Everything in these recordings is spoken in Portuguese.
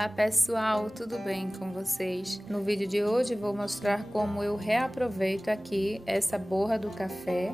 Olá pessoal, tudo bem com vocês? No vídeo de hoje vou mostrar como eu reaproveito aqui essa borra do café.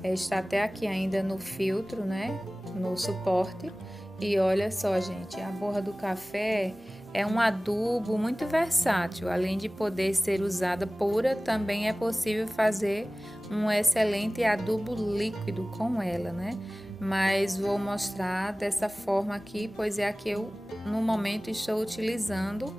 É, está até aqui ainda no filtro, né? No suporte. E olha só, gente, a borra do café é um adubo muito versátil. Além de poder ser usada pura, também é possível fazer um excelente adubo líquido com ela, né? Mas vou mostrar dessa forma aqui, pois é a que eu no momento estou utilizando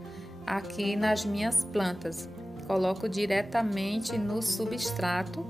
aqui nas minhas plantas. Coloco diretamente no substrato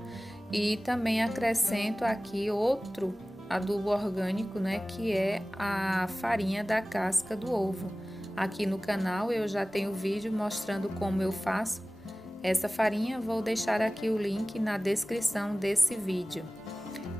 e também acrescento aqui outro adubo orgânico, né, que é a farinha da casca do ovo. Aqui no canal eu já tenho vídeo mostrando como eu faço essa farinha, vou deixar aqui o link na descrição desse vídeo.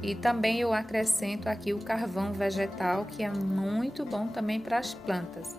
E também eu acrescento aqui o carvão vegetal, que é muito bom também para as plantas.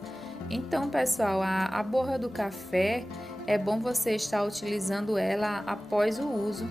Então, pessoal, a, a borra do café é bom você estar utilizando ela após o uso,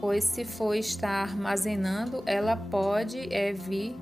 pois se for estar armazenando, ela pode é, vir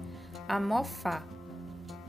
a mofar.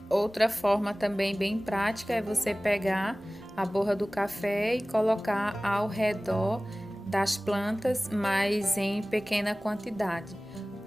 Outra forma também bem prática é você pegar a borra do café e colocar ao redor das plantas, mas em pequena quantidade,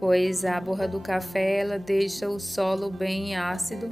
pois a borra do café ela deixa o solo bem ácido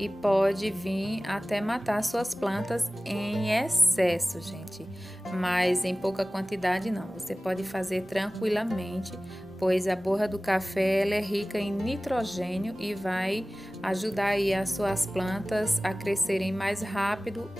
e pode vir até matar suas plantas em excesso, gente. Mas em pouca quantidade não. Você pode fazer tranquilamente, pois a borra do café ela é rica em nitrogênio e vai ajudar aí as suas plantas a crescerem mais rápido,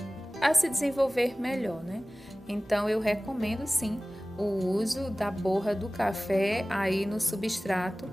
a se desenvolver melhor, né? Então eu recomendo sim o uso da borra do café aí no substrato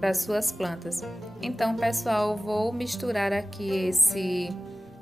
para suas plantas. Então, pessoal, vou misturar aqui esse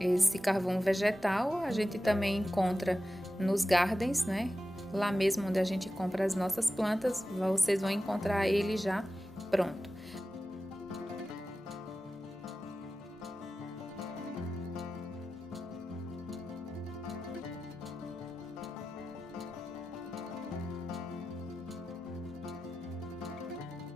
esse carvão vegetal. A gente também encontra nos gardens, né? Lá mesmo onde a gente compra as nossas plantas, vocês vão encontrar ele já pronto.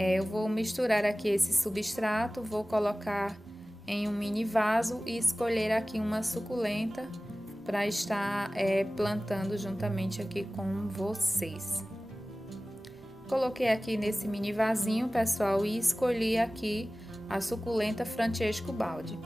É, eu vou misturar aqui esse substrato, vou colocar em um mini vaso e escolher aqui uma suculenta para estar é, plantando juntamente aqui com vocês. Coloquei aqui nesse mini vasinho, pessoal, e escolhi aqui a suculenta Francesco Baldi.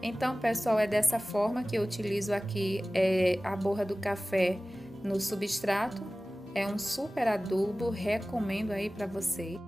Então, pessoal, é dessa forma que eu utilizo aqui é, a borra do café no substrato é um super adubo, recomendo aí para você.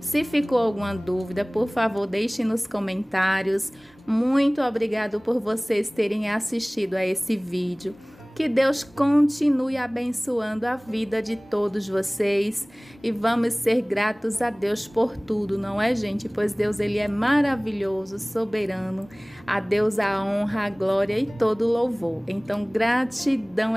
Se ficou alguma dúvida, por favor, deixe nos comentários. Muito obrigado por vocês terem assistido a esse vídeo. Que Deus continue abençoando a vida de todos vocês e vamos ser gratos a Deus por tudo, não é, gente? Pois Deus ele é maravilhoso, soberano. A Deus a honra, a glória e todo o louvor. Então, gratidão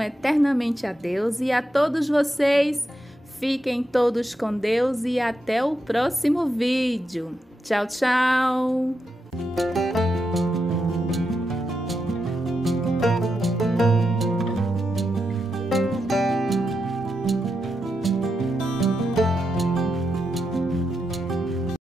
eternamente a Deus e a todos vocês. Fiquem todos com Deus e até o próximo vídeo. Tchau, tchau.